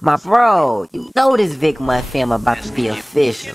My bro, you know this VickMont fam about to be official.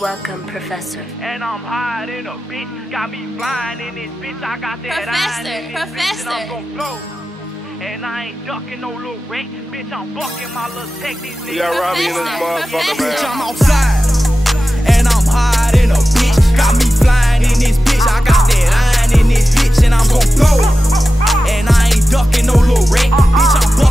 Welcome, Professor. And I'm hot in a bitch, got me flying in this bitch. I got that Professor, iron in this Professor. bitch, and I'm gon' blow. And I ain't ducking no little wreck, bitch. I'm bucking my little tech. These niggas. Yeah, Robby in this Professor, motherfucker, Professor. man. I'm outside, and I'm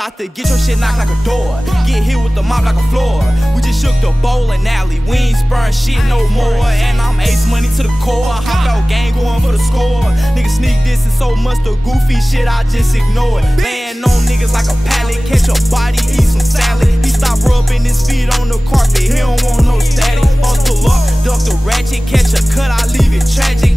About to get your shit knocked like a door. Get hit with the mop like a floor. We just shook the bowling alley. We ain't spurring shit no more. And I'm ace money to the core. Hop out gang going for the score. Niggas sneak this and so much the goofy shit I just ignore it. Laying on niggas like a pallet. Catch a body, eat some salad. He stop rubbing his feet on the carpet. He don't want no static. Hustle up, duck the ratchet, catch a cut. I leave it tragic.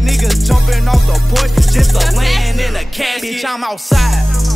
Niggas jumping off the porch just to land in a casket. Bitch, I'm outside.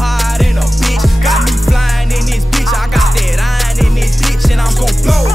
Hot in a bitch. Got me flying in this bitch. I got that iron in this bitch, and I'm gon' blow.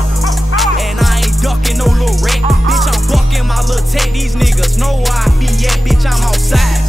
And I ain't ducking no little wreck. Bitch, I'm bucking my little tech. These niggas know where I be at, bitch. I'm outside.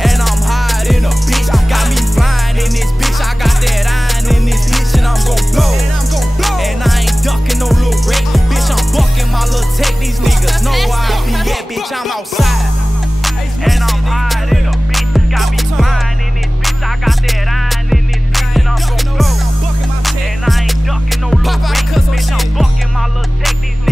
And I'm hot in a bitch. Got me flying in this bitch. I got that iron in this bitch, and I'm gon' blow. And I ain't ducking no little wreck. Bitch, I'm bucking my little tech. These niggas know where I be at, bitch. I'm outside.